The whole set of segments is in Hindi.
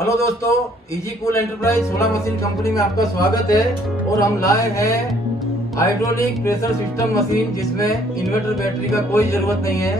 हेलो दोस्तों easy cool enterprise solar machine company में आपका स्वागत है और हम लाए हैं हाइड्रोलिक प्रेशर सिस्टम मशीन जिसमें इन्वर्टर बैटरी का कोई ज़रूरत नहीं है,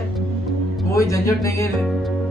कोई झंझट नहीं है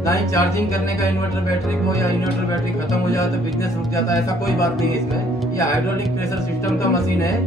ना ही चार्जिंग करने का इन्वर्टर बैटरी को या इन्वर्टर बैटरी खत्म हो जाए तो बिज़नेस रुक जाता है, ऐसा कोई बात नहीं है इसमें। ये हाइड्रोलिक प्रेशर सिस्टम का मशीन है,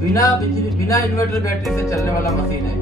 बिना बिजली, बिना इन्वर्टर बैटरी से चलने वाला मशीन है।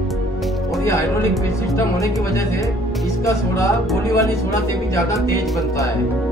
और ये हाइड्रोलिक सिस्टम होने की वजह से इसका सोडा, गोली वाली सोडा से भी ज़्यादा तेज बनता है।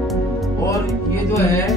और ये जो है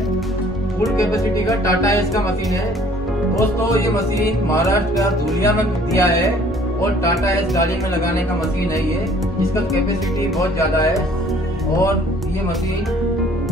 फुल कैपेसिटी का टाटा एस का मशीन है। दोस्तों, ये मशीन महाराष्ट्र का धुलिया में दिया है और टाटा एस गाड़ी में लगाने का मशीन है ये। इसका कैपेसिटी बहुत ज़्यादा है और ये मशीन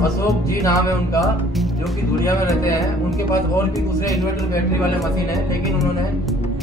अशोक जी नाम है उनका, जो कि धुलिया में रहते हैं। उनके पास और भी दूसरे इन्वर्टर बैटरी वाले मशीन है, लेकिन उन्होंने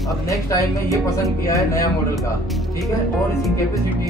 अब नेक्स्ट टाइम में ये पसंद किया है नया मॉडल का, ठीक है? और इसकी कैपेसिटी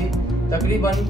तकरीबन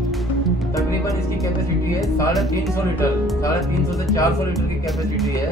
तकरीबन इसकी कैपेसिटी है साढ़े तीन सौ लीटर। साढ़े तीन सौ से चार सौ लीटर की कैपेसिटी है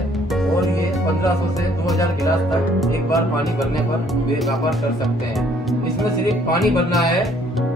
और ये पंद्रह सौ से दो हज़ार गिलास तक एक बार पानी भरने पर व्यापार कर सकते हैं। इसमें सिर्फ़ पानी भरना है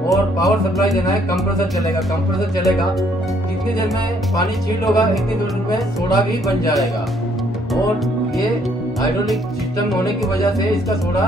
और पावर सप्लाई देना है कंप्रेसर चलेगा कंप्रेसर चलेगा। जितनी देर में पानी चील्ड होगा, इतनी देर में सोडा भी बन जाएगा। और ये हाइड्रोलिक सिस्टम होने की वजह से इसका सोडा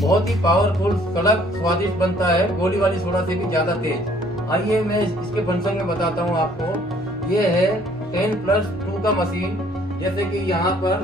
बहुत ही पावरफुल कड़क, स्वादिष्ट बनता है। गोली वाली सोडा से भी ज़्यादा तेज। आइए मैं इसके फ़ंक्शन में बताता हूँ आपको। ये है टेन प्लस टू का मशीन जैसे कि यहाँ पर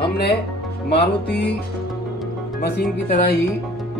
हमने मारुति मशीन की तरह ही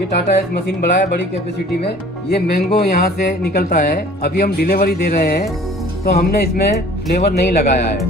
ये टाटा एस मशीन बढ़ाया बड़ी कैपेसिटी में। ये मैंगो यहाँ से निकलता है। अभी हम डिलीवरी दे रहे हैं तो हमने इसमें फ्लेवर नहीं लगाया है।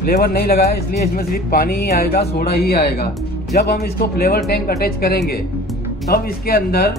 फ्लेवर नहीं लगाया, इसलिए इसमें सिर्फ़ पानी ही आएगा, सोडा ही आएगा। जब हम इसको फ्लेवर टैंक अटैच करेंगे, तब इसके अंदर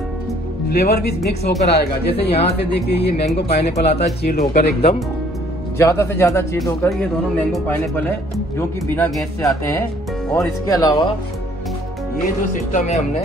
फ्लेवर भी मिक्स होकर आएगा। जैसे यहाँ से देखिए, ये मैंगो पाइनएप्पल आता है चील होकर एकदम। ज़्यादा से ज़्यादा चील होकर ये दोनों मैंगो पाइनएप्पल है, जो कि बिना गैस से आते हैं। और इसके अलावा ये जो सिस्टम है हमने,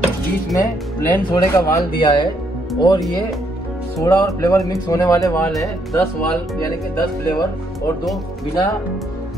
बीच में प्लेन सोडे का वाल दिया है, और ये सोडा और फ्लेवर मिक्स होने वाले वाल है। दस वाल यानी कि दस फ्लेवर और दो बिना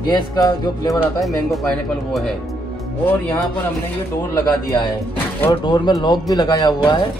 गैस का जो फ्लेवर आता है मैंगो पाइनएप्पल वो है। और यहाँ पर हमने ये डोर लगा दिया है, और डोर में लॉक भी लगाया हुआ है,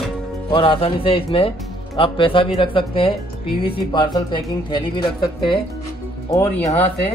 और आसानी से इसमें आप पैसा भी रख सकते हैं पीवीसी पार्सल पैकिंग थैली भी रख सकते हैं। और यहाँ से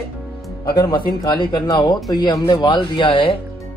अगर मशीन खाली करना हो तो ये हमने वाल दिया है।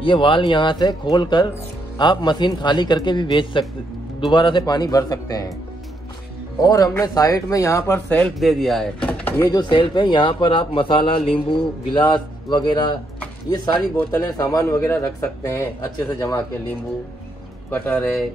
ये वाल यहाँ से खोल कर आप मशीन खाली करके भी बेच सकते दोबारा से पानी भर सकते हैं। और हमने साइड में यहाँ पर सेल्फ दे दिया है। ये जो सेल्फ है, यहाँ पर आप मसाला, नींबू, गिलास वगैरह, ये सारी बोतलें, सामान वगैरह रख सकते हैं, अच्छे से जमा के। नींबू, कटर है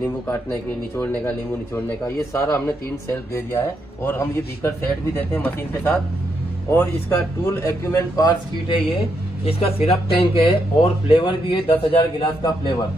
नींबू काटने की, निचोड़ने का, नींबू निचोड़ने का, ये सारा हमने तीन सेल्फ दे दिया है और हम ये बीकर सेट भी देते हैं मशीन के साथ। और इसका टूल एक्यूमेंट पार्ट्स किट है ये, इसका सिरप टैंक है और फ्लेवर भी है, दस हज़ार गिलास का फ्लेवर,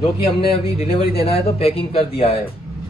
जो कि हमने अभी डिलीवरी देना है तो पैकिंग कर दिया है।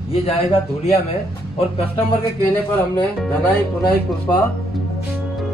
ये जाएगा धुलिया में और कस्टमर के कहने पर हमने धनाई, पुनाई कृपा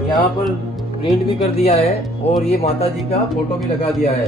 यहाँ पर प्रिंट भी कर दिया है और ये माता जी का फ़ोटो भी लगा दिया है।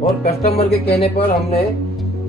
और कस्टमर के कहने पर हमने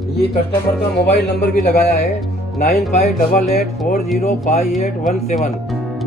ये कस्टमर का मोबाइल नंबर भी लगाया है nine five double eight four zero five eight one seven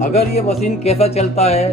अगर ये मशीन कैसा चलता है,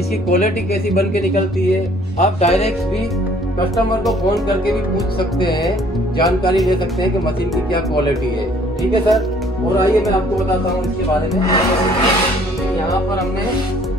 इसकी क्वालिटी कैसी बन के निकलती है, आप डायरेक्ट भी कस्टमर को फ़ोन करके भी पूछ सकते हैं, जानकारी ले सकते हैं कि मशीन की क्या क्वालिटी है। ठीक है सर और आइए मैं आपको बताता हूँ इसके बारे में। यहाँ पर हमने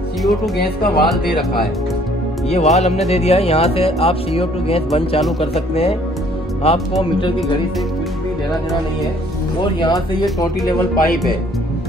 सीओ टू गैस का वाल दे रखा है। ये वाल हमने दे दिया है, यहाँ से आप सीओ टू गैस बंद चालू कर सकते हैं। आपको मीटर की घड़ी से कुछ भी लेना देना नहीं है। और यहाँ से ये टोटी लेवल पाइप है।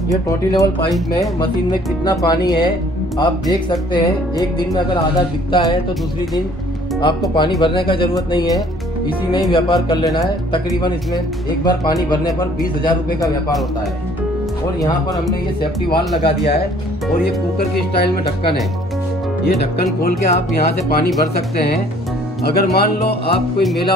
ये टोटी लेवल पाइप में मशीन में कितना पानी है, आप देख सकते हैं। एक दिन में अगर आधा दिखता है तो दूसरी दिन आपको पानी भरने का ज़रूरत नहीं है। इसी में ही व्यापार कर लेना है। तकरीबन इसमें एक बार पानी भरने पर बीस हज़ार रूपए का व्यापार होता है। और यहाँ पर हमने ये सेफ्टी वाल लगा दिया है। और ये कुकर के स्टाइल में ढक्कन है। ये ढक्कन खोल के आप यहाँ से पानी भर सकते हैं। अगर मान लो आप कोई मेला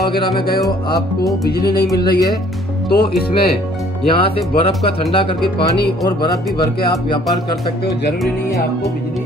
वगैरह में गए हो, आपको बिजली नहीं मिल रही है तो इसमें यहाँ से बर्फ़ का ठंडा करके पानी और बर्फ़ भी भर के आप व्यापार कर सकते हो। ज़रूरी नहीं है आपको बिजली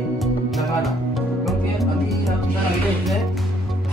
लगाना, क्योंकि अभी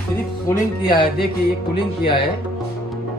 सिर्फ़ कूलिंग किया है। देखिए, ये कूलिंग किया है।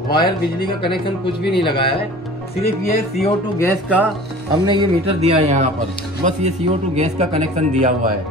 वायर बिजली का कनेक्शन कुछ भी नहीं लगाया है। सिर्फ़ ये CO2 गैस का हमने ये मीटर दिया है यहाँ पर। बस ये CO2 गैस का कनेक्शन दिया हुआ है।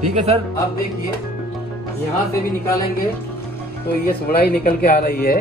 ठीक है, सर? आप देखिए। यहाँ से भी निकालेंगे तो ये सोडा ही निकल के आ रही है।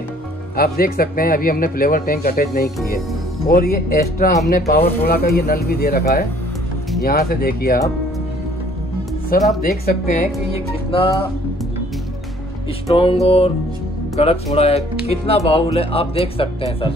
आप देख सकते हैं, अभी हमने फ्लेवर टैंक अटैच नहीं की है और ये एक्स्ट्रा हमने पावर सोडा का ये नल भी दे रखा है। यहाँ से देखिए आप। सर आप देख सकते हैं कि ये कितना स्ट्रॉन्ग और कड़क सोडा है, कितना बाउल है, आप देख सकते हैं सर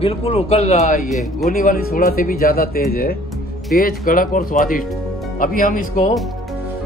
बिल्कुल उकल रहा है ये। गोली वाली सोडा से भी ज़्यादा तेज है। तेज, कड़क और स्वादिष्ट। अभी हम इसको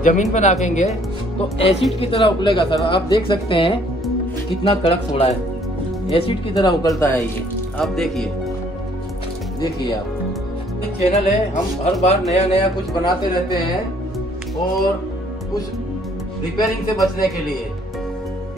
ज़मीन पर नाकेंगे तो एसिड की तरह उकलेगा सर। आप देख सकते हैं कितना कड़क सोडा है। एसिड की तरह उकलता है ये। आप देखिए। देखिए आप। चैनल है। हम हर बार नया नया कुछ बनाते रहते हैं और कुछ रिपेयरिंग से बचने के लिए।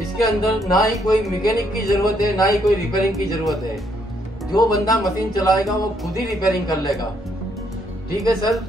इसके अंदर ना ही कोई मैकेनिक की ज़रूरत है, ना ही कोई रिपेयरिंग की ज़रूरत है। जो बंदा मशीन चलाएगा, वो खुद ही रिपेयरिंग कर लेगा। ठीक है सर?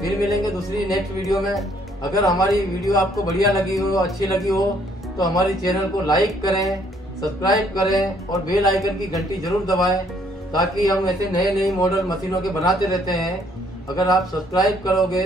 फिर मिलेंगे दूसरी नेक्स्ट वीडियो में। अगर हमारी वीडियो आपको बढ़िया लगी हो, अच्छी लगी हो तो हमारे चैनल को लाइक करें, सब्सक्राइब करें और बेल आइकन की घंटी ज़रूर दबाएँ ताकि हम ऐसे नए नए मॉडल मशीनों के बनाते रहते हैं। अगर आप सब्सक्राइब करोगे,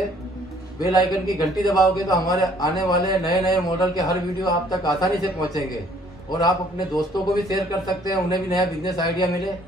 बेल आइकन की घंटी दबाओगे तो हमारे आने वाले नए नए मॉडल के हर वीडियो आप तक आसानी से पहुँचेंगे। और आप अपने दोस्तों को भी शेयर कर सकते हैं, उन्हें भी नया बिज़नेस आइडिया मिले।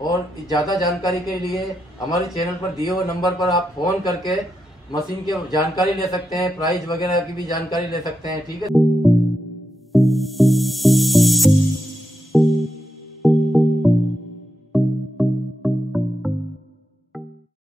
और ज़्यादा जानकारी के लिए हमारे चैनल पर दिए हुए नंबर पर आप फ़ोन करके मशीन के जानकारी ले सकते हैं प्राइस वगैरह की भी जानकारी ले सकते हैं, ठीक है?